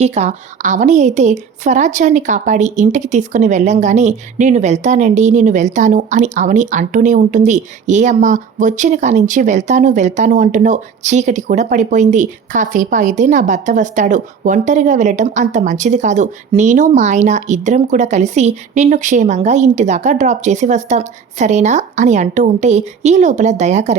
ఇక అవని అయితే స్వరాజ్యాన్ని కాపాడి ఇంటికి తీసుకుని వెళ్ళంగానే నేను వెళ్తానండి నేను వెళ్తాను అని అవని అంటూనే ఉంటుంది. ఏ అమ్మ వచ్చిన కానించి వెళ్తాను వెళ్తాను అంటున్నావు చీకటి కూడా పడిపోయింది. కాసేపు ఆగితే నా భర్త వస్తాడు. ఒంటరిగా వెళ్ళటం అంత మంచిది కాదు. నేను మా ఆయన ఇద్దరం కూడా కలిసి నిన్ను క్షేమంగా ఇంటి దాకా డ్రాప్ చేసి వస్తాం. సరేనా? అని అంటూ ఉంటే ఈ లోపల దయాకర్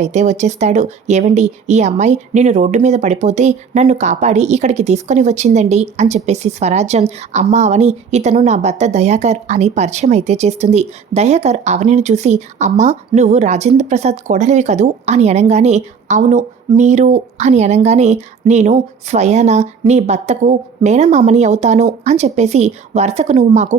అయితే వచ్చేస్తాడు. ఏవండి ఈ అమ్మాయి నేను రోడ్డు మీద పడిపోతే నన్ను కాపాడి ఇక్కడికి తీసుకొని వచ్చిందండి అని చెప్పేసి స్వరాజ్యం అమ్మ అవని ఇతను నా భర్త దయాకర్ అని పరిచయం అయితే చేస్తుంది. దయాకర్ అవనిని చూసి అమ్మ నువ్వు రాజేంద్ర ప్రసాద్ కోడలివి కదూ అని అనగానే అవును మీరు అని అనగానే నేను స్వయాన నీ భర్తకు మేనమామని అవుతాను అని చెప్పేసి వరుసకు నువ్వు మాకు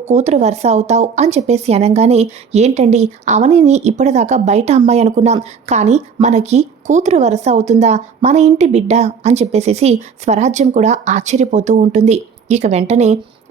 కూతురు వరుస అవుతావు అని చెప్పేసి అనగానే ఏంటండి అవనిని ఇప్పటిదాకా బయట అమ్మాయి అనుకున్నాం కానీ మనకి కూతురు వరుస అవుతుందా మన ఇంటి బిడ్డ అని చెప్పేసి స్వరాజ్యం కూడా ఆశ్చర్యపోతూ ఉంటుంది. ఇక వెంటనే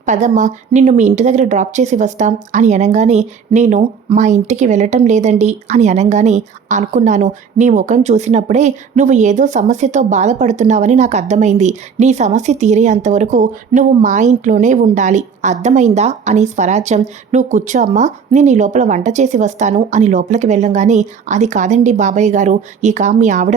పదమ్మా నిన్ను మీ ఇంటి దగ్గర డ్రాప్ చేసి వస్తాం అని అనగానే నేను మా ఇంటికి వెళ్ళటం లేదండి అని అనగానే అనుకున్నాను. నీ ముఖం చూసినప్పుడే నువ్వు ఏదో సమస్యతో బాధపడుతున్నావని నాకు అర్థమైంది. నీ సమస్య తీరే అంతవరకు నువ్వు మా ఇంట్లోనే ఉండాలి. అర్థమైందా? అని స్వరాజ్యం. నువ్వు కూర్చో అమ్మా నేను ఈ లోపల వంట చేసి వస్తాను అని లోపలికి వెళ్ళంగానే అది కాదండి బాబాయ్ గారు ఇక మీ ఆవిడ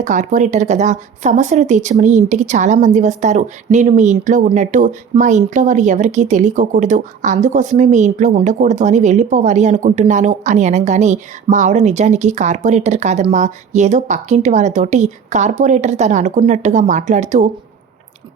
కార్పొరేటర్ కదా సమస్యలు తీర్చమని ఇంటికి చాలామంది వస్తారు. నేను మీ ఇంట్లో ఉన్నట్టు మా ఇంట్లో వారు ఎవరికీ తెలియకోకూడదు. అందుకోసమే మీ ఇంట్లో ఉండకూడదు అని వెళ్ళిపోవాలి అనుకుంటున్నాను అని అనగానే మా ఆవిడ నిజానికి కార్పొరేటర్ కాదమ్మా. ఏదో పక్కింటి వాళ్ళతోటి కార్పొరేటర్ తను అనుకున్నట్టుగా మాట్లాడుతూ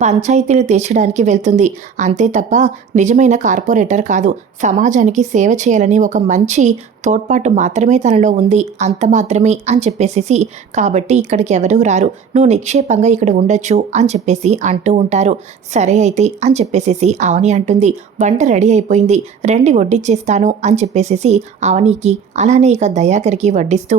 పంచాయతీలు తీర్చడానికి వెళ్తుంది. అంతే తప్ప నిజమైన కార్పొరేటర్ కాదు. సమాజానికి సేవ చేయాలని ఒక మంచి తోడ్పాటు మాత్రమే తనలో ఉంది. అంత మాత్రమే అని చెప్పేసి కాబట్టి ఇక్కడికి ఎవరూ రారు? నువ్వు నిక్షేపంగా ఇక్కడ ఉండొచ్చు అని చెప్పేసి అంటూ ఉంటారు. సరే అయితే అని చెప్పేసి అవని అంటుంది. వంట రెడీ అయిపోయింది. రెండి వడ్డిచ్చేస్తాను అని చెప్పేసి అవనికి అలానే ఇక దయాకర్కి వడ్డిస్తూ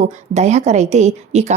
దయాకర్ అయితే ఇక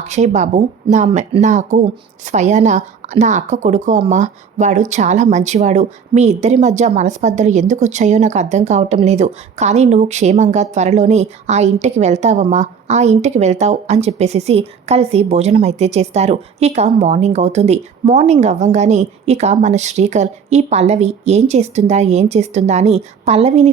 అక్షయ్ బాబు నా నాకు స్వయాన నా అక్క కొడుకు అమ్మ? వాడు చాలా మంచివాడు. మీ ఇద్దరి మధ్య మనస్పర్ధలు ఎందుకు వచ్చాయో నాకు అర్థం కావటం లేదు. కానీ నువ్వు క్షేమంగా త్వరలోనే ఆ ఇంటికి వెళ్తావమ్మా. ఆ ఇంటికి వెళ్తావు అని చెప్పేసి కలిసి భోజనం అయితే చేస్తారు. ఇక మార్నింగ్ అవుతుంది. మార్నింగ్ అవ్వంగానే ఇక మన శ్రీకర్ ఈ పల్లవి ఏం చేస్తుందా ఏం చేస్తుందా అని పల్లవిని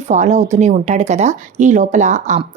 ఫాలో అవుతూనే ఉంటాడు కదా. ఈ లోపల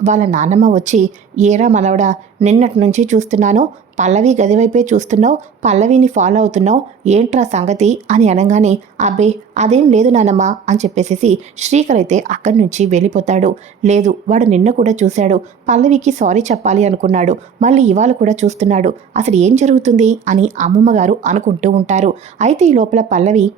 వాళ్ళ నాన్నమ్మ వచ్చి ఏరా మనవడా నిన్నటి నుంచి చూస్తున్నాను. పల్లవి గదివైపే చూస్తున్నావు పల్లవిని ఫాలో అవుతున్నావు. ఏంట్రా సంగతి? అని అనగానే అబ్బే అదేం లేదు నానమ్మ అని చెప్పేసి శ్రీకర్ అయితే అక్కడి నుంచి వెళ్ళిపోతాడు. లేదు వాడు నిన్న కూడా చూశాడు. పల్లవికి సారీ చెప్పాలి అనుకున్నాడు. మళ్ళీ ఇవాళ కూడా చూస్తున్నాడు. అసలు ఏం జరుగుతుంది? అని అమ్మమ్మ గారు అనుకుంటూ ఉంటారు. అయితే ఈ లోపల పల్లవి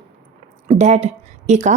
డాడ్ ఇక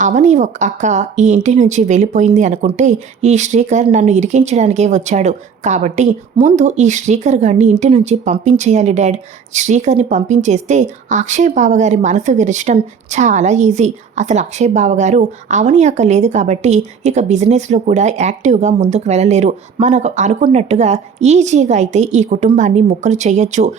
అవని ఒక అక్క ఈ ఇంటి నుంచి వెళ్ళిపోయింది అనుకుంటే ఈ శ్రీకర్ నన్ను ఇరికించడానికే వచ్చాడు. కాబట్టి ముందు ఈ శ్రీకర్ గారిని ఇంటి నుంచి పంపించేయాలి డాడ్. శ్రీకర్ని పంపించేస్తే అక్షయ్ బావగారి మనసు విరచడం చాలా ఈజీ. అసలు అక్షయ్ బావగారు అవని అక్క లేదు కాబట్టి ఇక బిజినెస్లో కూడా యాక్టివ్గా ముందుకు వెళ్ళలేరు. మనకు అనుకున్నట్టుగా ఈజీగా అయితే ఈ కుటుంబాన్ని ముక్కలు చేయొచ్చు.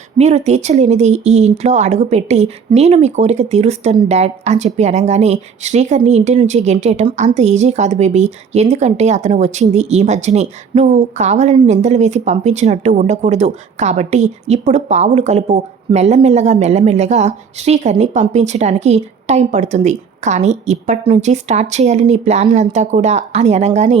మీరు తీర్చలేనిది ఈ ఇంట్లో అడుగుపెట్టి నేను మీ కోరిక తీరుస్తాను డాడ్ అని చెప్పి అనగానే శ్రీకర్ని ఇంటి నుంచి గెంటేయటం అంత ఈజీ కాదు బేబీ. ఎందుకంటే అతను వచ్చింది ఈ మధ్యనే. నువ్వు కావాలని నిందలు వేసి పంపించినట్టు ఉండకూడదు. కాబట్టి ఇప్పుడు పావులు కలుపు. మెల్లమెల్లగా మెల్లమెల్లగా శ్రీకర్ని పంపించడానికి టైం పడుతుంది. కానీ ఇప్పటి నుంచి స్టార్ట్ చేయాలి నీ ప్లాన్లంతా కూడా అని అనగానే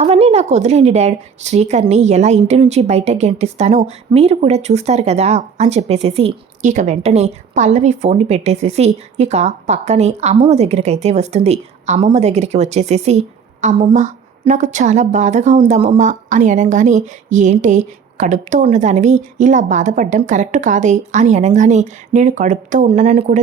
అవన్నీ నాకు వదిలేండి డాడ్. శ్రీకర్ని ఎలా ఇంటి నుంచి బయటకు గెంటిస్తానో మీరు కూడా చూస్తారు కదా అని చెప్పేసేసి ఇక వెంటనే పల్లవి ఫోన్ని పెట్టేసేసి ఇక పక్కనే అమ్మమ్మ దగ్గరికైతే వస్తుంది. అమ్మమ్మ దగ్గరికి వచ్చేసేసి అమ్మమ్మ నాకు చాలా బాధగా ఉందమ్మమ్మ అని అనగానే ఏంటే కడుపుతో ఉన్నదానివి ఇలా బాధపడడం కరెక్ట్ కాదే? అని అనగానే నేను కడుపుతో ఉన్నానని కూడా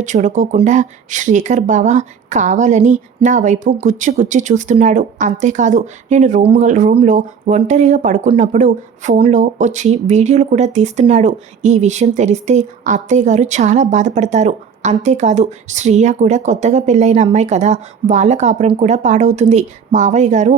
చూడుకోకుండా శ్రీకర్ బావ కావాలని నా వైపు గుచ్చి గుచ్చి చూస్తున్నాడు. అంతేకాదు నేను రూమ్ రూమ్లో ఒంటరిగా పడుకున్నప్పుడు ఫోన్లో వచ్చి వీడియోలు కూడా తీస్తున్నాడు. ఈ విషయం తెలిస్తే అత్తయ్య గారు చాలా బాధపడతారు. అంతేకాదు శ్రీయ కూడా కొత్తగా పెళ్ళైన అమ్మాయి కదా వాళ్ళ కాపురం కూడా పాడవుతుంది. మావయ్య గారు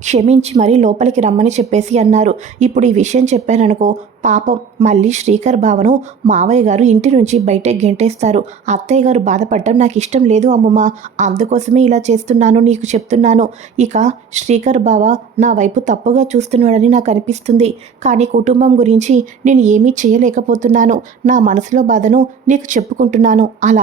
క్షమించి మరీ లోపలికి రమ్మని చెప్పేసి అన్నారు. ఇప్పుడు ఈ విషయం చెప్పాననుకో పాపం మళ్ళీ శ్రీకర్ బావను మావయ్య గారు ఇంటి నుంచి బయటకు గెంటేస్తారు. అత్తయ్య గారు బాధపడటం నాకు ఇష్టం లేదు అమ్మమ్మ. అందుకోసమే ఇలా చేస్తున్నాను నీకు చెప్తున్నాను. ఇక శ్రీకర్ బావ నా వైపు తప్పుగా చూస్తున్నాడని నాకు అనిపిస్తుంది. కానీ కుటుంబం గురించి నేను ఏమీ చేయలేకపోతున్నాను. నా మనసులో బాధను నీకు చెప్పుకుంటున్నాను. అలా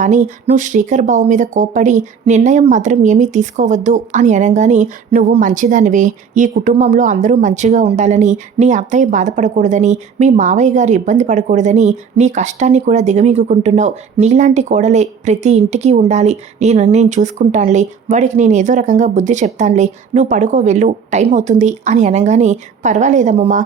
అని నువ్వు శ్రీకర్ బావ మీద కోప్పడి నిర్ణయం మాత్రం ఏమీ తీసుకోవద్దు అని అనగానే నువ్వు మంచిదానివే ఈ కుటుంబంలో అందరూ మంచిగా ఉండాలని నీ అత్తయ్య బాధపడకూడదని మీ మావయ్య గారు ఇబ్బంది పడకూడదని నీ కష్టాన్ని కూడా దిగమిగుకుంటున్నావు. నీలాంటి కోడలే ప్రతి ఇంటికి ఉండాలి. నేను నేను చూసుకుంటానులే. వాడికి నేను ఏదో రకంగా బుద్ధి చెప్తానులే. నువ్వు పడుకో వెళ్ళు టైం అవుతుంది అని అనగానే పర్వాలేదమ్మమ్మా.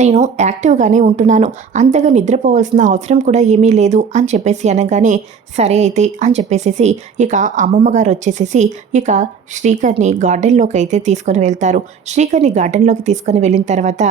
నేను యాక్టివ్గానే ఉంటున్నాను. అంతగా నిద్రపోవాల్సిన అవసరం కూడా ఏమీ లేదు అని చెప్పేసి అనగానే సరే అయితే అని చెప్పేసేసి ఇక అమ్మమ్మ గారు వచ్చేసేసి ఇక శ్రీకర్ని గార్డెన్లోకి అయితే తీసుకొని వెళ్తారు. శ్రీకర్ని గార్డెన్లోకి తీసుకొని వెళ్ళిన తర్వాత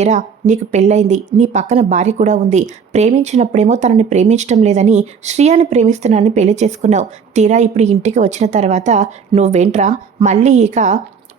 ఏరా నీకు పెళ్ళైంది నీ పక్కన భార్య కూడా ఉంది. ప్రేమించినప్పుడేమో తనని ప్రేమించడం లేదని శ్రీయాని ప్రేమిస్తున్నానని పెళ్ళి చేసుకున్నావు. తీరా ఇప్పుడు ఇంటికి వచ్చిన తర్వాత నువ్వేంట్రా? మళ్ళీ ఇక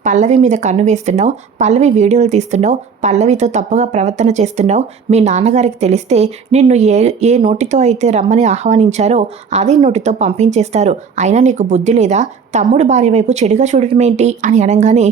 పల్లవి మీద కన్ను వేస్తున్నావు పల్లవి వీడియోలు తీస్తున్నావు పల్లవితో తప్పుగా ప్రవర్తన చేస్తున్నావు మీ నాన్నగారికి తెలిస్తే నిన్ను ఏ ఏ నోటితో అయితే రమ్మని ఆహ్వానించారో అదే నోటితో పంపించేస్తారు. అయినా నీకు బుద్ధి లేదా? తమ్ముడు భార్య వైపు చెడుగా చూడటం ఏంటి అని అనగానే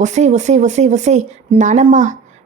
ఒసే ఒసే ఒసే ఒసే నానమ్మ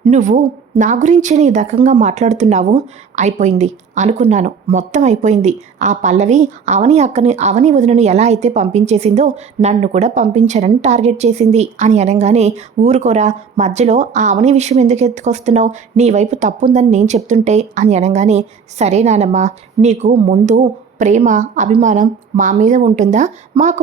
నువ్వు నా గురించే నీ రకంగా మాట్లాడుతున్నావు? అయిపోయింది. అనుకున్నాను. మొత్తం అయిపోయింది. ఆ పల్లవి అవని అక్కని అవని వదినను ఎలా అయితే పంపించేసిందో నన్ను కూడా పంపించనని టార్గెట్ చేసింది అని అనగానే ఊరుకోరా మధ్యలో ఆ అవని విషయం ఎందుకు ఎత్తుకొస్తున్నావు? నీ వైపు తప్పుందని నేను చెప్తుంటే అని అనగానే సరే నానమ్మ నీకు ముందు ప్రేమ అభిమానం మా మీద ఉంటుందా? మాకు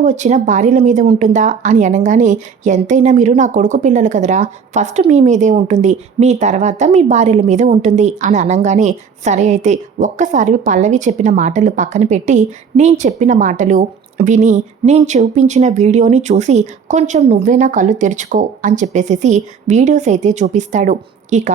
వచ్చిన భార్యల మీద ఉంటుందా? అని అనగానే ఎంతైనా మీరు నా కొడుకు పిల్లలు కదరా. ఫస్ట్ మీ మీదే ఉంటుంది. మీ తర్వాత మీ భార్యల మీద ఉంటుంది. అని అనగానే సరే అయితే ఒక్కసారి పల్లవి చెప్పిన మాటలు పక్కన పెట్టి నేను చెప్పిన మాటలు విని నేను చూపించిన వీడియోని చూసి కొంచెం నువ్వే నా కళ్ళు తెరుచుకో అని చెప్పేసేసి వీడియోస్ అయితే చూపిస్తాడు. ఇక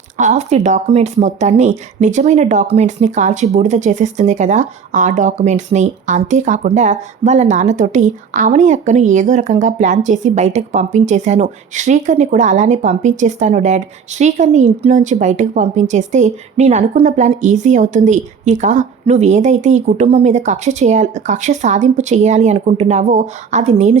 ఆఫ్ ది డాక్యుమెంట్స్ మొత్తాన్ని నిజమైన డాక్యుమెంట్స్ని కాల్చి బూడిద చేసేస్తుంది కదా ఆ డాక్యుమెంట్స్ని. అంతేకాకుండా వాళ్ళ నాన్నతోటి అవని అక్కను ఏదో రకంగా ప్లాన్ చేసి బయటకు పంపించేశాను. శ్రీకర్ని కూడా అలానే పంపించేస్తాను డాడ్. శ్రీకర్ని ఇంట్లోంచి బయటకు పంపించేస్తే నేను అనుకున్న ప్లాన్ ఈజీ అవుతుంది. ఇక నువ్వు ఏదైతే ఈ కుటుంబం మీద కక్ష చేయాలి కక్ష సాధింపు చేయాలి అనుకుంటున్నావో అది నేను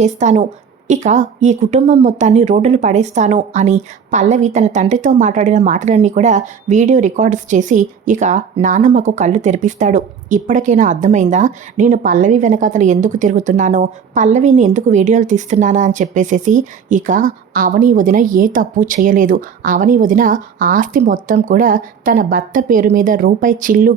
చేస్తాను. ఇక ఈ కుటుంబం మొత్తాన్ని రోడ్డును పడేస్తాను అని పల్లవి తన తండ్రితో మాట్లాడిన మాటలన్నీ కూడా వీడియో రికార్డ్స్ చేసి ఇక నానమ్మకు కళ్ళు తెరిపిస్తాడు. ఇప్పటికైనా అర్థమైందా? నేను పల్లవి వెనకాతలు ఎందుకు తిరుగుతున్నానో? పల్లవిని ఎందుకు వీడియోలు తీస్తున్నానా అని చెప్పేసేసి ఇక అవని వదిన ఏ తప్పు చేయలేదు. అవని వదిన ఆస్తి మొత్తం కూడా తన భర్త పేరు మీద రూపాయి చిల్లు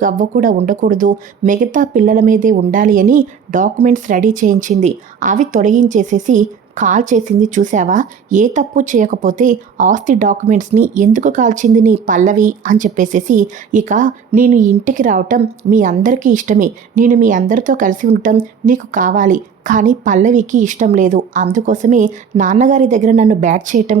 గవ్వ కూడా ఉండకూడదు. మిగతా పిల్లల మీదే ఉండాలి అని డాక్యుమెంట్స్ రెడీ చేయించింది. అవి తొలగించేసేసి కాల్ చేసింది చూసావా? ఏ తప్పు చేయకపోతే ఆస్తి డాక్యుమెంట్స్ని ఎందుకు కాల్చింది నీ పల్లవి? అని చెప్పేసేసి ఇక నేను ఇంటికి రావటం మీ అందరికీ ఇష్టమే. నేను మీ అందరితో కలిసి ఉండటం నీకు కావాలి. కానీ పల్లవికి ఇష్టం లేదు. అందుకోసమే నాన్నగారి దగ్గర నన్ను బ్యాట్ చేయటం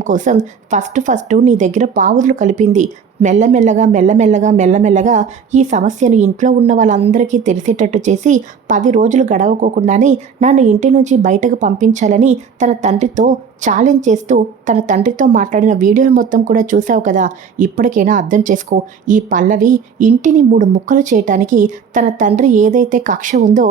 కోసం ఫస్ట్ ఫస్ట్ నీ దగ్గర పావులు కలిపింది. మెల్లమెల్లగా మెల్లమెల్లగా మెల్లమెల్లగా ఈ సమస్యను ఇంట్లో ఉన్న వాళ్ళందరికీ తెలిసేటట్టు చేసి పది రోజులు గడవకోకుండానే నన్ను ఇంటి నుంచి బయటకు పంపించాలని తన తండ్రితో ఛాలెంజ్ చేస్తూ తన తండ్రితో మాట్లాడిన వీడియో మొత్తం కూడా చూసావు కదా? ఇప్పటికైనా అర్థం చేసుకో. ఈ పల్లవి ఇంటిని మూడు ముక్కలు చేయటానికి తన తండ్రి ఏదైతే కక్ష ఉందో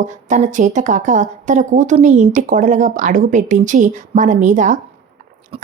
తన చేత కాక తన కూతుర్ని ఇంటి కొడలుగా అడుగు పెట్టించి మన మీద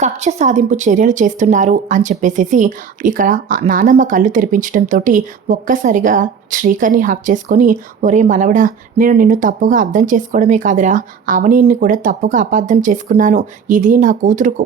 కక్ష సాధింపు చర్యలు చేస్తున్నారు అని చెప్పేసేసి ఇక్కడ నానమ్మ కళ్ళు తెరిపించడంతో ఒక్కసారిగా శ్రీకర్ని హక్ చేసుకొని ఒరే మనవడా నేను నిన్ను తప్పుగా అర్థం చేసుకోవడమే కాదురా. అవనీని కూడా తప్పుగా అపార్థం చేసుకున్నాను. ఇది నా కూతురుకు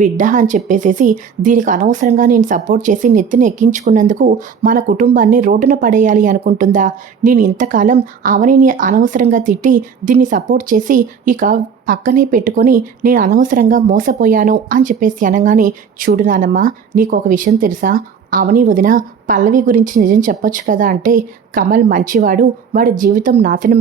బిడ్డ అని చెప్పేసేసి దీనికి అనవసరంగా నేను సపోర్ట్ చేసి నెత్తిని ఎక్కించుకున్నందుకు మన కుటుంబాన్ని రోడ్డున పడేయాలి అనుకుంటుందా? నేను ఇంతకాలం అవనీని అనవసరంగా తిట్టి దీన్ని సపోర్ట్ చేసి ఇక పక్కనే పెట్టుకొని నేను అనవసరంగా మోసపోయాను అని చెప్పేసి అనగానే చూడు నానమ్మ నీకు ఒక విషయం తెలుసా? అవని వదిన పల్లవి గురించి నిజం చెప్పొచ్చు కదా అంటే కమల్ మంచివాడు వాడి జీవితం నాశనం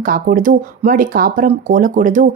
కాకూడదు వాడి కాపురం కూలకూడదు.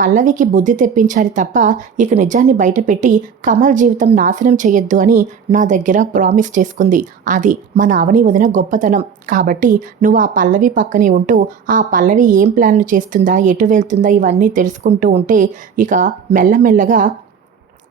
పల్లవికి బుద్ధి తెప్పించాలి తప్ప ఇక నిజాన్ని బయటపెట్టి కమల్ జీవితం నాశనం చేయొద్దు అని నా దగ్గర ప్రామిస్ చేసుకుంది. అది మన అవని వదిన గొప్పతనం. కాబట్టి నువ్వు ఆ పల్లవి పక్కనే ఉంటూ ఆ పల్లవి ఏం ప్లాన్లు చేస్తుందా ఎటు వెళ్తుందా ఇవన్నీ తెలుసుకుంటూ ఉంటే ఇక మెల్లమెల్లగా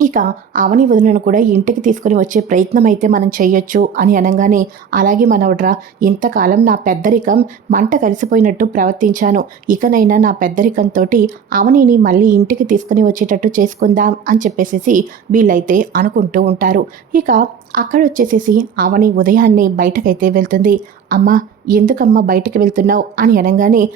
ఇక అవని వదినను కూడా ఇంటికి తీసుకుని వచ్చే ప్రయత్నం అయితే మనం చేయొచ్చు అని అనగానే అలాగే మనవడ్రా ఇంతకాలం నా పెద్దరికం మంట కలిసిపోయినట్టు ప్రవర్తించాను. ఇకనైనా నా పెద్దరికంతో అవనిని మళ్ళీ ఇంటికి తీసుకుని వచ్చేటట్టు చేసుకుందాం అని చెప్పేసి వీళ్ళైతే అనుకుంటూ ఉంటారు. ఇక అక్కడ వచ్చేసేసి అవని ఉదయాన్నే బయటకైతే వెళ్తుంది. అమ్మ ఎందుకమ్మా బయటకు వెళ్తున్నావు అని అనగానే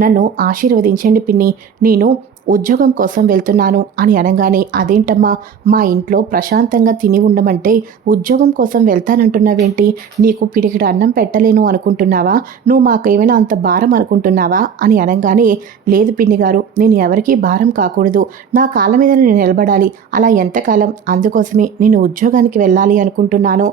నన్ను ఆశీర్వదించండి పిన్ని. నేను ఉద్యోగం కోసం వెళ్తున్నాను అని అనగానే అదేంటమ్మా మా ఇంట్లో ప్రశాంతంగా తిని ఉండమంటే ఉద్యోగం కోసం వెళ్తానంటున్నావేంటి? నీకు పిడికిడ అన్నం పెట్టలేను అనుకుంటున్నావా? నువ్వు మాకేమైనా అంత భారం అనుకుంటున్నావా? అని అనగానే లేదు పిన్ని గారు నేను ఎవరికీ భారం కాకూడదు. నా కాళ్ళ మీద నేను నిలబడాలి. అలా ఎంతకాలం? అందుకోసమే నేను ఉద్యోగానికి వెళ్ళాలి అనుకుంటున్నాను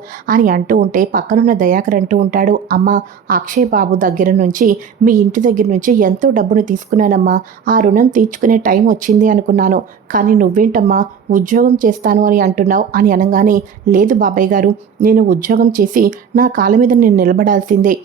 అని అంటూ ఉంటే పక్కనున్న దయాకర్ అంటూ ఉంటాడు అమ్మ అక్షయ్ బాబు దగ్గర నుంచి మీ ఇంటి దగ్గర నుంచి ఎంతో డబ్బును తీసుకున్నానమ్మా. ఆ రుణం తీర్చుకునే టైం వచ్చింది అనుకున్నాను. కానీ నువ్వేంటమ్మా ఉద్యోగం చేస్తాను అని అంటున్నావు అని అనగానే లేదు బాబాయ్ గారు నేను ఉద్యోగం చేసి నా కాళ్ళ మీద నేను నిలబడాల్సిందే.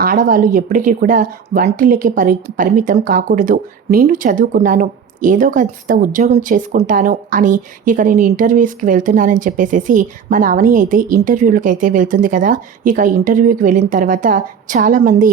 ఆడవాళ్ళు ఎప్పటికీ కూడా వంటిల్లకే పరి పరిమితం కాకూడదు. నేను చదువుకున్నాను ఏదో కాస్త ఉద్యోగం చేసుకుంటాను అని ఇక నేను ఇంటర్వ్యూస్కి వెళ్తున్నానని చెప్పేసి మన అవని అయితే ఇంటర్వ్యూలకు అయితే వెళ్తుంది కదా. ఇక ఇంటర్వ్యూకి వెళ్ళిన తర్వాత చాలామంది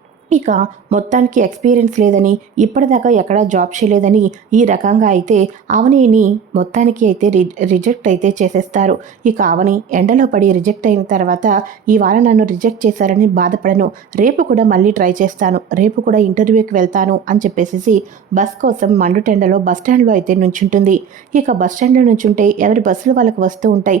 ఇక మొత్తానికి ఎక్స్పీరియన్స్ లేదని ఇప్పటిదాకా ఎక్కడా జాబ్ చేయలేదని ఈ రకంగా అయితే అవనిని మొత్తానికి అయితే రిజెక్ట్ అయితే చేసేస్తారు. ఇక అవని ఎండలో పడి రిజెక్ట్ అయిన తర్వాత ఈ వారం నన్ను రిజెక్ట్ చేశారని బాధపడను. రేపు కూడా మళ్ళీ ట్రై చేస్తాను. రేపు కూడా ఇంటర్వ్యూకి వెళ్తాను అని చెప్పేసి బస్ కోసం మండుటెండలో బస్ స్టాండ్లో అయితే నుంచుంటుంది. ఇక బస్ స్టాండ్లో నుంచుంటే ఎవరి బస్సులు వాళ్ళకి వస్తూ ఉంటాయి.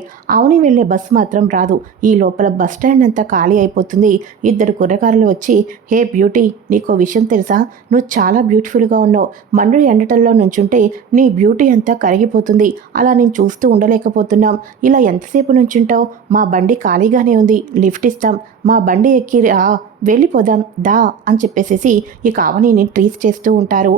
అవని వెళ్ళే బస్సు మాత్రం రాదు. ఈ లోపల బస్ స్టాండ్ అంతా ఖాళీ అయిపోతుంది. ఇద్దరు కుర్రకారులు వచ్చి హే బ్యూటీ నీకో విషయం తెలుసా? నువ్వు చాలా బ్యూటిఫుల్గా ఉన్నావు. మండు ఎండటంలో నుంచుంటే నీ బ్యూటీ అంతా కరిగిపోతుంది. అలా నేను చూస్తూ ఉండలేకపోతున్నాం. ఇలా ఎంతసేపు నుంచుంటావు? మా బండి ఖాళీగానే ఉంది. లిఫ్ట్ ఇస్తాం. మా బండి ఎక్కి రా. వెళ్ళిపోదాం దా అని చెప్పేసేసి ఇక అవనీని ట్రీస్ చేస్తూ ఉంటారు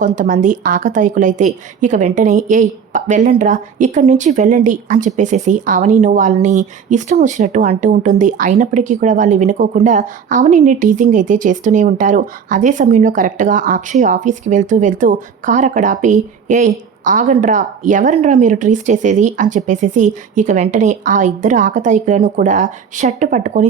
కొంతమంది ఆకతాయికులైతే. ఇక వెంటనే ఏయ్ వెళ్ళండిరా ఇక్కడి నుంచి వెళ్ళండి అని చెప్పేసేసి అవనీను వాళ్ళని ఇష్టం వచ్చినట్టు అంటూ ఉంటుంది. అయినప్పటికీ కూడా వాళ్ళు వినుకోకుండా అవనీని టీజింగ్ అయితే చేస్తూనే ఉంటారు. అదే సమయంలో కరెక్ట్గా అక్షయ్ ఆఫీస్కి వెళ్తూ వెళ్తూ కార్ అక్కడ ఆపి ఏయ్ ఆగండ్రా ఎవరినరా మీరు ట్రీస్ చేసేది? అని చెప్పేసేసి ఇక వెంటనే ఆ ఇద్దరు ఆకతాయికులను కూడా షర్టు పట్టుకొని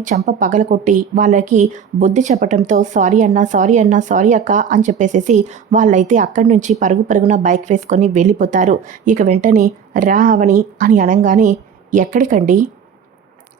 చంప పగలకొట్టి వాళ్ళకి బుద్ధి చెప్పటంతో సారీ అన్నా సారీ అన్నా సారీ అక్క అని చెప్పేసేసి వాళ్ళైతే అక్కడి నుంచి పరుగు పరుగున బైక్ వేసుకొని వెళ్ళిపోతారు. ఇక వెంటనే రా అవని అని అనగానే ఎక్కడికండి?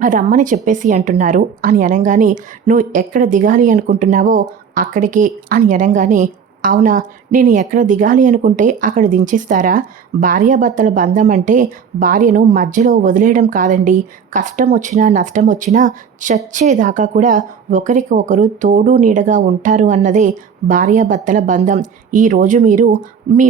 రమ్మని చెప్పేసి అంటున్నారు. అని అనగానే నువ్వు ఎక్కడ దిగాలి అనుకుంటున్నావో అక్కడికే అని అనగానే అవునా? నేను ఎక్కడ దిగాలి అనుకుంటే అక్కడ దించేస్తారా? భార్యాభర్తల బంధం అంటే భార్యను మధ్యలో వదిలేయడం కాదండి. కష్టం వచ్చినా నష్టం వచ్చినా చచ్చేదాకా కూడా ఒకరికి ఒకరు తోడు నీడగా ఉంటారు అన్నదే భార్యాభర్తల బంధం. ఈరోజు మీరు మీ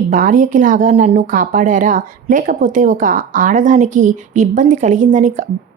భార్యకి లాగా నన్ను కాపాడారా? లేకపోతే ఒక ఆడదానికి ఇబ్బంది కలిగిందని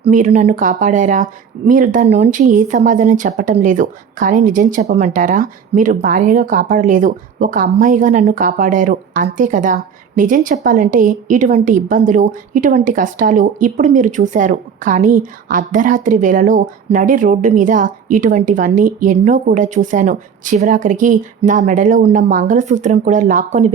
మీరు నన్ను కాపాడారా? మీరు దాని నుంచి ఏ సమాధానం చెప్పటం లేదు. కానీ నిజం చెప్పమంటారా? మీరు భార్యగా కాపాడలేదు. ఒక అమ్మాయిగా నన్ను కాపాడారు. అంతే కదా? నిజం చెప్పాలంటే ఇటువంటి ఇబ్బందులు ఇటువంటి కష్టాలు ఇప్పుడు మీరు చూశారు. కానీ అర్ధరాత్రి వేళలో నడి రోడ్డు మీద ఇటువంటివన్నీ ఎన్నో కూడా చూశాను. చివరాఖరికి నా మెడలో ఉన్న మంగళసూత్రం కూడా లాక్కొని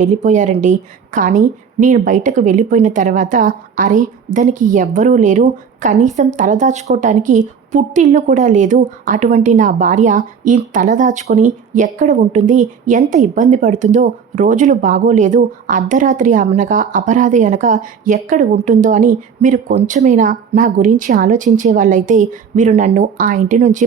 వెళ్ళిపోయారండి. కానీ నేను బయటకు వెళ్ళిపోయిన తర్వాత అరే దానికి ఎవ్వరూ లేరు. కనీసం తలదాచుకోవటానికి పుట్టిల్లు కూడా లేదు. అటువంటి నా భార్య ఈ తలదాచుకొని ఎక్కడ ఉంటుంది? ఎంత ఇబ్బంది పడుతుందో? రోజులు బాగోలేదు. అర్ధరాత్రి అనగా అపరాధి అనగా ఎక్కడ ఉంటుందో అని మీరు కొంచెమైనా నా గురించి ఆలోచించే వాళ్ళైతే మీరు నన్ను ఆ ఇంటి నుంచి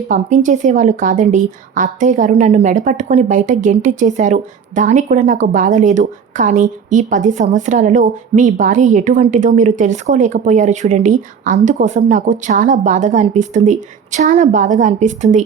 పంపించేసే వాళ్ళు కాదండి. అత్తయ్య గారు నన్ను మెడపట్టుకొని బయట గెంటిచ్చేశారు. దానికి కూడా నాకు బాధ లేదు. కానీ ఈ పది సంవత్సరాలలో మీ భార్య ఎటువంటిదో మీరు తెలుసుకోలేకపోయారు చూడండి. అందుకోసం నాకు చాలా బాధగా అనిపిస్తుంది. చాలా బాధగా అనిపిస్తుంది.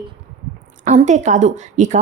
అంతేకాదు ఇక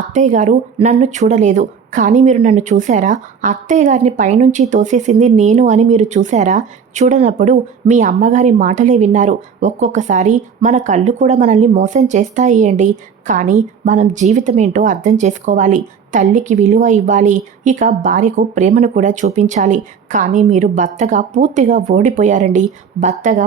అత్తయ్య గారు నన్ను చూడలేదు. కానీ మీరు నన్ను చూశారా? అత్తయ్య గారిని పైనుంచి తోసేసింది నేను అని మీరు చూశారా? చూడనప్పుడు మీ అమ్మగారి మాటలే విన్నారు. ఒక్కొక్కసారి మన కళ్ళు కూడా మనల్ని మోసం చేస్తాయి అండి. కానీ మనం జీవితం ఏంటో అర్థం చేసుకోవాలి. తల్లికి విలువ ఇవ్వాలి. ఇక భార్యకు ప్రేమను కూడా చూపించాలి. కానీ మీరు భర్తగా పూర్తిగా ఓడిపోయారండి. భర్తగా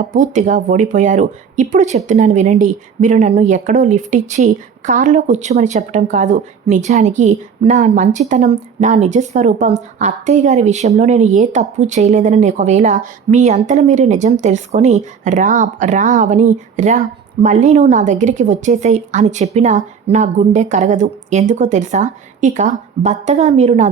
పూర్తిగా ఓడిపోయారు. ఇప్పుడు చెప్తున్నాను వినండి. మీరు నన్ను ఎక్కడో లిఫ్ట్ ఇచ్చి కారులో కూర్చోమని చెప్పడం కాదు. నిజానికి నా మంచితనం మంచితనం నా నిజస్వరూపం. అత్తయ్య గారి విషయంలో నేను ఏ తప్పు చేయలేదని ఒకవేళ మీ అంతలో మీరు నిజం తెలుసుకొని రా రా అవని రా మళ్ళీ నువ్వు నా దగ్గరికి వచ్చేసాయి అని చెప్పినా నా గుండె కరగదు. ఎందుకో తెలుసా? ఇక భర్తగా మీరు నా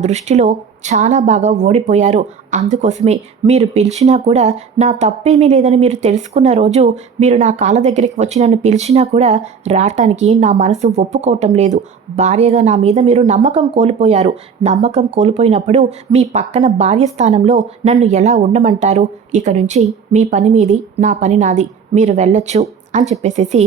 దృష్టిలో చాలా బాగా ఓడిపోయారు. అందుకోసమే మీరు పిలిచినా కూడా నా తప్పేమీ లేదని మీరు తెలుసుకున్న రోజు మీరు నా కాళ్ళ దగ్గరికి వచ్చి నన్ను పిలిచినా కూడా రావటానికి నా మనసు ఒప్పుకోవటం లేదు. భార్యగా నా మీద మీరు నమ్మకం కోల్పోయారు. నమ్మకం కోల్పోయినప్పుడు మీ పక్కన భార్య స్థానంలో నన్ను ఎలా ఉండమంటారు? ఇక నుంచి మీ పని మీది నా పని నాది. మీరు వెళ్ళొచ్చు అని చెప్పేసేసి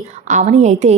అవని అయితే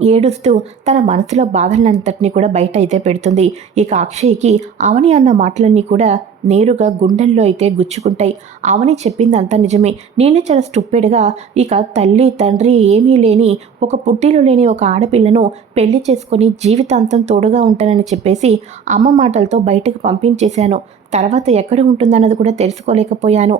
ఏడుస్తూ తన మనసులో బాధలంతటినీ కూడా బయట అయితే పెడుతుంది. ఇక అక్షయ్కి అవని అన్న మాటలన్నీ కూడా నేరుగా గుండెల్లో అయితే గుచ్చుకుంటాయి. అవని చెప్పిందంతా నిజమే. నేనే చాలా స్టూపిడ్గా ఇక తల్లి తండ్రి ఏమీ లేని ఒక పుట్టిలో లేని ఒక ఆడపిల్లను పెళ్ళి చేసుకొని జీవితాంతం తోడుగా ఉంటానని చెప్పేసి అమ్మ మాటలతో బయటకు పంపించేశాను. తర్వాత ఎక్కడ ఉంటుందన్నది కూడా తెలుసుకోలేకపోయాను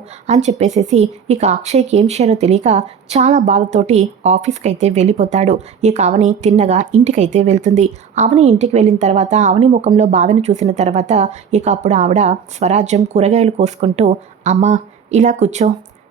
అని చెప్పేసేసి ఇక అక్షయ్కి ఏం చేయాలో తెలియక చాలా బాధతోటి ఆఫీస్కి అయితే వెళ్ళిపోతాడు. ఇక అవని తిన్నగా ఇంటికైతే వెళ్తుంది. అవని ఇంటికి వెళ్ళిన తర్వాత అవని ముఖంలో బాధను చూసిన తర్వాత ఇక అప్పుడు ఆవిడ స్వరాజ్యం కూరగాయలు కోసుకుంటూ అమ్మా ఇలా కూర్చో.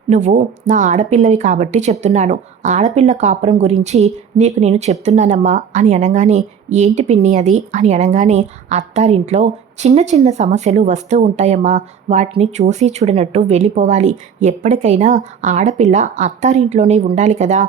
నువ్వు నా ఆడపిల్లవి కాబట్టి చెప్తున్నాను. ఆడపిల్ల కాపురం గురించి నీకు నేను చెప్తున్నానమ్మా అని అనగానే ఏంటి పిన్ని అది అని అనగానే అత్తారింట్లో చిన్న చిన్న సమస్యలు వస్తూ ఉంటాయమ్మా. వాటిని చూసి చూడనట్టు వెళ్ళిపోవాలి. ఎప్పటికైనా ఆడపిల్ల అత్తారింట్లోనే ఉండాలి కదా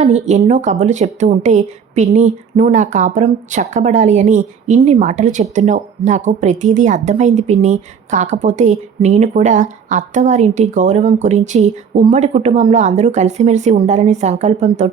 అని ఎన్నో కబులు చెప్తూ ఉంటే పిన్ని నువ్వు నా కాపురం చక్కబడాలి అని ఇన్ని మాటలు చెప్తున్నావు. నాకు ప్రతిదీ అర్థమైంది పిన్ని. కాకపోతే నేను కూడా అత్తవారింటి గౌరవం గురించి ఉమ్మడి కుటుంబంలో అందరూ కలిసిమెలిసి ఉండాలనే సంకల్పంతో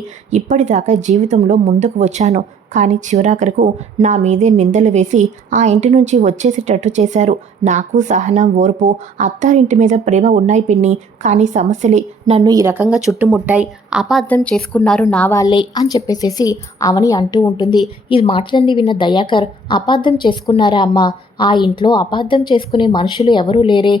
ఇప్పటిదాకా జీవితంలో ముందుకు వచ్చాను. కానీ చివరాఖరకు నా మీదే నిందలు వేసి ఆ ఇంటి నుంచి వచ్చేసేటట్టు చేశారు. నాకు సహనం ఓర్పు అత్తారింటి మీద ప్రేమ ఉన్నాయి పిన్ని. కానీ సమస్యలే నన్ను ఈ రకంగా చుట్టుముట్టాయి. అపార్థం చేసుకున్నారు నా వాళ్ళే అని చెప్పేసేసి అవని అంటూ ఉంటుంది. ఈ మాటలన్నీ విన్న దయాకర్ అపార్థం చేసుకున్నారా అమ్మ? ఆ ఇంట్లో అపార్థం చేసుకునే మనుషులు ఎవరూ లేరే.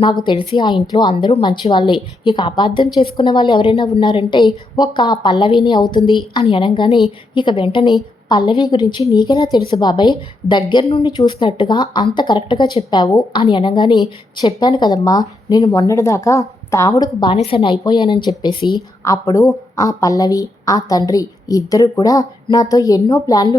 నాకు తెలిసి ఆ ఇంట్లో అందరూ మంచివాళ్ళే. ఇక అపార్థం చేసుకునే వాళ్ళు ఎవరైనా ఉన్నారంటే ఒక్క పల్లవిని అవుతుంది అని అనగానే ఇక వెంటనే పల్లవి గురించి నీకెలా తెలుసు బాబాయ్? దగ్గర నుండి చూసినట్టుగా అంత కరెక్ట్గా చెప్పావు అని అనగానే చెప్పాను కదమ్మా నేను మొన్నటిదాకా తాగుడుకు బానిసని అయిపోయానని చెప్పేసి. అప్పుడు ఆ పల్లవి ఆ తండ్రి ఇద్దరు కూడా నాతో ఎన్నో ప్లాన్లు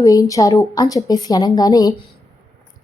వేయించారు అని చెప్పేసి అనగానే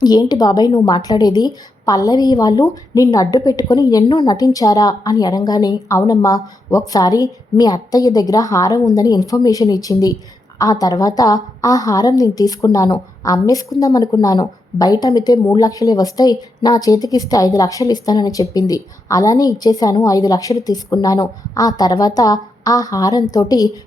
ఏంటి బాబాయ్ నువ్వు మాట్లాడేది? పల్లవి వాళ్ళు నిన్ను అడ్డు పెట్టుకొని ఎన్నో నటించారా? అని అనగానే అవునమ్మా ఒకసారి మీ అత్తయ్య దగ్గర హారం ఉందని ఇన్ఫర్మేషన్ ఇచ్చింది. ఆ తర్వాత ఆ హారం నేను తీసుకున్నాను. అమ్మేసుకుందాం అనుకున్నాను. బయట అమ్మితే మూడు లక్షలే వస్తాయి. నా చేతికిస్తే ఐదు లక్షలు ఇస్తానని చెప్పింది. అలానే ఇచ్చేశాను ఐదు లక్షలు తీసుకున్నాను. ఆ తర్వాత ఆ హారంతో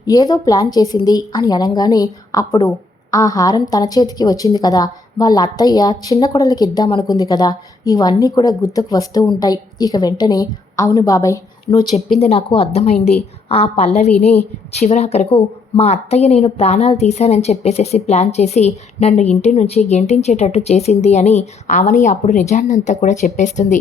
ఏదో ప్లాన్ చేసింది అని అనగానే అప్పుడు ఆ హారం తన చేతికి వచ్చింది కదా. వాళ్ళ అత్తయ్య చిన్న కొడలకి ఇద్దామనుకుంది కదా. ఇవన్నీ కూడా గుర్తుకు వస్తూ ఉంటాయి. ఇక వెంటనే అవును బాబాయ్ నువ్వు చెప్పింది నాకు అర్థమైంది. ఆ పల్లవినే చివరాఖరకు మా అత్తయ్య నేను ప్రాణాలు తీశానని చెప్పేసేసి ప్లాన్ చేసి నన్ను ఇంటి నుంచి గెంటించేటట్టు చేసింది అని ఆమెని అప్పుడు నిజాన్నంతా కూడా చెప్పేస్తుంది.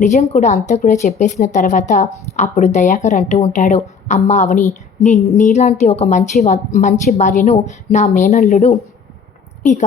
నిజం కూడా అంతా కూడా చెప్పేసిన తర్వాత అప్పుడు దయాకర్ అంటూ ఉంటాడు అమ్మ అవని నీ నీలాంటి ఒక మంచి మంచి భార్యను నా మేనల్లుడు ఇక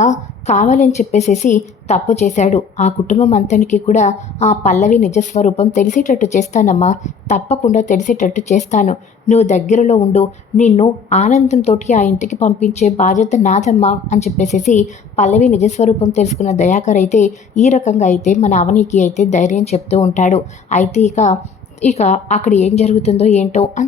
కావాలని చెప్పేసేసి తప్పు చేశాడు. ఆ కుటుంబం అంతనికి కూడా ఆ పల్లవి నిజస్వరూపం తెలిసేటట్టు చేస్తానమ్మా. తప్పకుండా తెలిసేటట్టు చేస్తాను. నువ్వు దగ్గరలో ఉండు. నిన్ను ఆనందంతో ఆ ఇంటికి పంపించే బాధ్యత నాదమ్మా అని చెప్పేసేసి పల్లవి నిజస్వరూపం తెలుసుకున్న దయాకర్ అయితే ఈ రకంగా అయితే మన అవనికి అయితే ధైర్యం చెప్తూ ఉంటాడు. అయితే ఇక ఇక అక్కడ ఏం జరుగుతుందో ఏంటో అని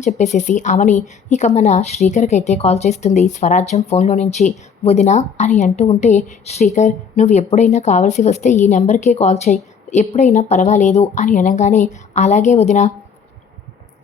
చెప్పేసేసి అవని ఇక మన శ్రీకర్కైతే కాల్ చేస్తుంది స్వరాజ్యం ఫోన్లో నుంచి. వదిన అని అంటూ ఉంటే శ్రీకర్ నువ్వు ఎప్పుడైనా కావాల్సి వస్తే ఈ నెంబర్కే కాల్ చేయి. ఎప్పుడైనా పర్వాలేదు అని అనగానే అలాగే వదిన.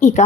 ఇక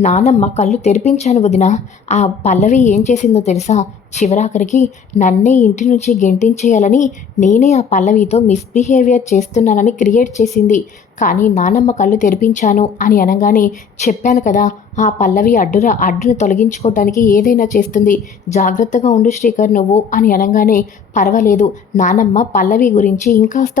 నానమ్మ కళ్ళు తెరిపించాను వదిన. ఆ పల్లవి ఏం చేసిందో తెలుసా? చివరాఖరికి నన్నే ఇంటి నుంచి గెంటించేయాలని నేనే ఆ పల్లవితో మిస్బిహేవియర్ చేస్తున్నానని క్రియేట్ చేసింది. కానీ నానమ్మ కళ్ళు తెరిపించాను అని అనగానే చెప్పాను కదా ఆ పల్లవి అడ్డున అడ్డును తొలగించుకోవటానికి ఏదైనా చేస్తుంది. జాగ్రత్తగా ఉండు శ్రీకర్ నువ్వు అని అనగానే పర్వాలేదు నానమ్మ పల్లవి గురించి ఇంకాస్త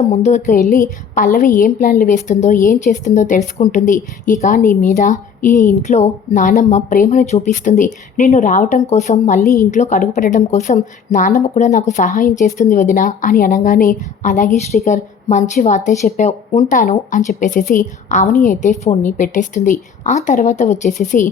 ముందుకు వెళ్ళి పల్లవి ఏం ప్లాన్లు వేస్తుందో ఏం చేస్తుందో తెలుసుకుంటుంది. ఇక నీ మీద ఈ ఇంట్లో నానమ్మ ప్రేమను చూపిస్తుంది. నిన్ను రావటం కోసం మళ్ళీ ఇంట్లో కడుగు పెట్టడం కోసం నాన్నమ్మ కూడా నాకు సహాయం చేస్తుంది వదిన అని అనగానే అలాగే శ్రీకర్ మంచి వార్తే చెప్పావు ఉంటాను అని చెప్పేసేసి ఆమెని అయితే ఫోన్ని పెట్టేస్తుంది. ఆ తర్వాత వచ్చేసేసి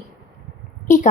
ఇక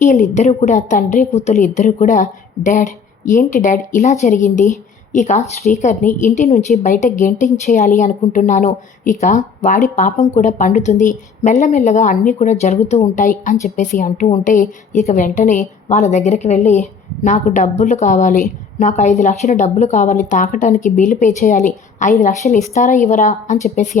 వీళ్ళిద్దరూ కూడా తండ్రి కూతురు ఇద్దరు కూడా డాడ్ ఏంటి డాడ్ ఇలా జరిగింది? ఇక శ్రీకర్ని ఇంటి నుంచి బయట గెంటించేయాలి అనుకుంటున్నాను. ఇక వాడి పాపం కూడా పండుతుంది. మెల్లమెల్లగా అన్నీ కూడా జరుగుతూ ఉంటాయి అని చెప్పేసి అంటూ ఉంటే ఇక వెంటనే వాళ్ళ దగ్గరికి వెళ్ళి నాకు డబ్బులు కావాలి. నాకు ఐదు లక్షల డబ్బులు కావాలి. తాకటానికి బిల్లు పే చేయాలి. ఐదు లక్షలు ఇస్తారా ఇవ్వరా? అని చెప్పేసి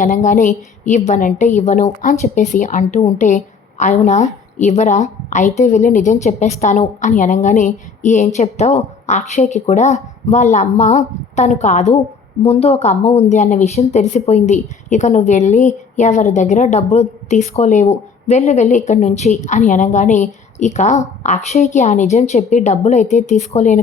అనగానే ఇవ్వనంటే ఇవ్వను అని చెప్పేసి అంటూ ఉంటే అవునా? ఇవ్వరా? అయితే వెళ్ళి నిజం చెప్పేస్తాను అని అనగానే ఏం చెప్తావు? అక్షయ్కి కూడా వాళ్ళ అమ్మ తను కాదు ముందు ఒక అమ్మ ఉంది అన్న విషయం తెలిసిపోయింది. ఇక నువ్వు వెళ్ళి ఎవరి దగ్గర డబ్బులు తీసుకోలేవు వెళ్ళి వెళ్ళి ఇక్కడి నుంచి అని అనగానే ఇక అక్షయ్కి ఆ నిజం చెప్పి డబ్బులు అయితే తీసుకోలేను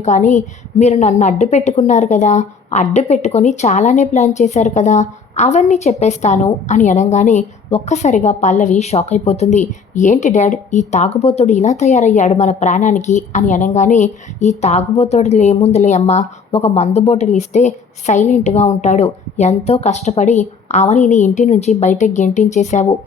కానీ మీరు నన్ను అడ్డు పెట్టుకున్నారు కదా. అడ్డు పెట్టుకొని చాలానే ప్లాన్ చేశారు కదా. అవన్నీ చెప్పేస్తాను అని అనగానే ఒక్కసారిగా పల్లవి షాక్ అయిపోతుంది. ఏంటి డాడ్ ఈ తాగుబోతుడు ఇలా తయారయ్యాడు మన ప్రాణానికి? అని అనగానే ఈ తాగుబోతుడు లేముందులే అమ్మా ఒక మందు బాటిల్ ఇస్తే సైలెంట్గా ఉంటాడు. ఎంతో కష్టపడి అవనిని ఇంటి నుంచి బయటకు గెంటించేశావు.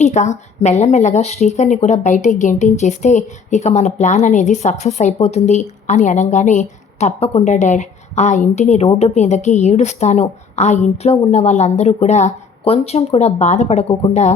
ఇక మెల్లమెల్లగా శ్రీకర్ని కూడా బయటకు గెంటించేస్తే ఇక మన ప్లాన్ అనేది సక్సెస్ అయిపోతుంది అని అనగానే తప్పకుండా డాడ్ ఆ ఇంటిని రోడ్డు మీదకి ఈడుస్తాను. ఆ ఇంట్లో ఉన్న వాళ్ళందరూ కూడా కొంచెం కూడా బాధపడకోకుండా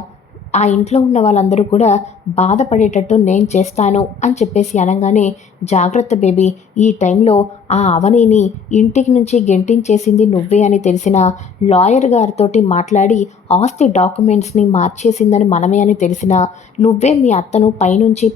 ఆ ఇంట్లో ఉన్న వాళ్ళందరూ కూడా బాధపడేటట్టు నేను చేస్తాను అని చెప్పేసి అనగానే జాగ్రత్త బేబీ ఈ టైంలో ఆ అవనిని ఇంటికి నుంచి గెంటించేసింది నువ్వే అని తెలిసిన లాయర్ గారితోటి మాట్లాడి ఆస్తి డాక్యుమెంట్స్ని మార్చేసిందని మనమే అని తెలిసిన నువ్వే మీ అత్తను పైనుంచి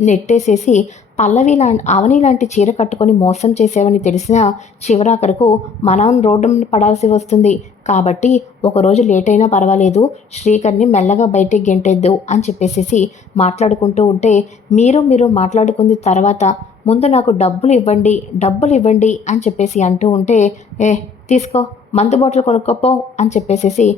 నెట్టేసేసి పల్లవి లా అవని లాంటి చీర కట్టుకొని మోసం చేసేవని తెలిసినా చివరాఖరకు మనం రోడ్డు పడాల్సి వస్తుంది. కాబట్టి ఒకరోజు లేట్ అయినా పర్వాలేదు శ్రీకర్ని మెల్లగా బయటికి గెంటేద్దు అని చెప్పేసి మాట్లాడుకుంటూ ఉంటే మీరు మీరు మాట్లాడుకుంది తర్వాత ముందు నాకు డబ్బులు ఇవ్వండి డబ్బులు ఇవ్వండి అని చెప్పేసి అంటూ ఉంటే ఏ తీసుకో మందు బాటిల్ కొనుక్కోపో అని చెప్పేసేసి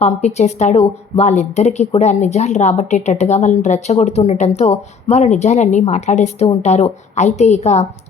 పంపించేస్తాడు. వాళ్ళిద్దరికీ కూడా నిజాలు రాబట్టేటట్టుగా వాళ్ళని రెచ్చగొడుతుండటంతో వాళ్ళ నిజాలన్నీ మాట్లాడేస్తూ ఉంటారు. అయితే ఇక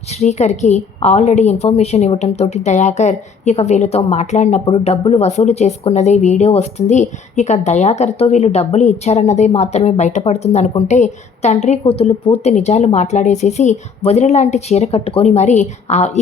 శ్రీకర్కి ఆల్రెడీ ఇన్ఫర్మేషన్ ఇవ్వటంతో దయాకర్ ఇక వీళ్ళతో మాట్లాడినప్పుడు డబ్బులు వసూలు చేసుకున్నదే వీడియో వస్తుంది. ఇక దయాకర్తో వీళ్ళు డబ్బులు ఇచ్చారన్నదే మాత్రమే బయటపడుతుంది అనుకుంటే తండ్రి కూతురు పూర్తి నిజాలు మాట్లాడేసేసి వదిలిలాంటి చీర కట్టుకొని మరి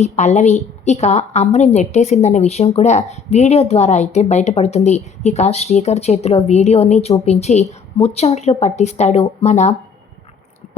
ఈ పల్లవి ఇక అమ్మని నెట్టేసిందన్న విషయం కూడా వీడియో ద్వారా అయితే బయటపడుతుంది. ఇక శ్రీకర్ చేతిలో వీడియోని చూపించి ముచ్చాట్లు పట్టిస్తాడు. మన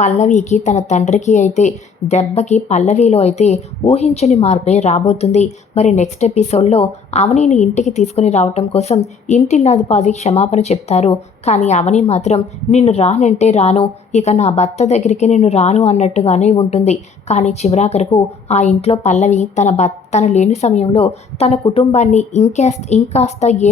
పల్లవికి తన తండ్రికి అయితే దెబ్బకి పల్లవిలో అయితే ఊహించని మార్పే రాబోతుంది. మరి నెక్స్ట్ ఎపిసోడ్లో అవనీని ఇంటికి తీసుకుని రావటం కోసం ఇంటిల్లాదుపాది క్షమాపణ చెప్తారు. కానీ అవని మాత్రం నిన్ను రానంటే రాను ఇక నా భర్త దగ్గరికి నేను రాను అన్నట్టుగానే ఉంటుంది. కానీ చివరాఖరకు ఆ ఇంట్లో పల్లవి తన భర్త తను లేని సమయంలో తన కుటుంబాన్ని ఇంకాస్త ఇంకాస్త ఏ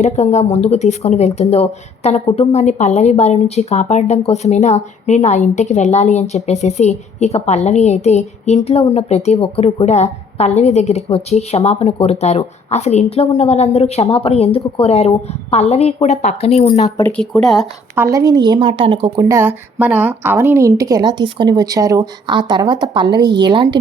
రకంగా ముందుకు తీసుకొని వెళ్తుందో తన కుటుంబాన్ని పల్లవి బారి నుంచి కాపాడడం కోసమైనా నేను ఆ ఇంటికి వెళ్ళాలి అని చెప్పేసేసి ఇక పల్లవి అయితే ఇంట్లో ఉన్న ప్రతి ఒక్కరూ కూడా పల్లవి దగ్గరికి వచ్చి క్షమాపణ కోరుతారు. అసలు ఇంట్లో ఉన్న వాళ్ళందరూ క్షమాపణ ఎందుకు కోరారు? పల్లవి కూడా పక్కనే ఉన్నప్పటికీ కూడా పల్లవిని ఏ మాట అనుకోకుండా మన అవనిని ఇంటికి ఎలా తీసుకొని వచ్చారు? ఆ తర్వాత పల్లవి ఎలాంటి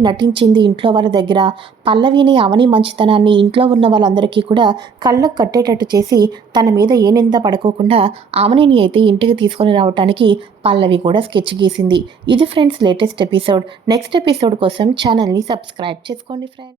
నటించింది ఇంట్లో వాళ్ళ దగ్గర? పల్లవిని అవని మంచితనాన్ని ఇంట్లో ఉన్న వాళ్ళందరికీ కూడా కళ్ళకు కట్టేటట్టు చేసి తన మీద ఏ నింద పడుకోకుండా అవనిని అయితే ఇంటికి తీసుకొని రావటానికి పల్లవి కూడా స్కెచ్ గీసింది. ఇది friends latest episode. Next episode కోసం ఛానల్ని సబ్స్క్రైబ్ చేసుకోండి ఫ్రెండ్స్.